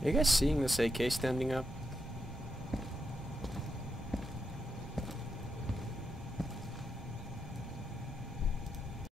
Are you guys seeing this AK standing up?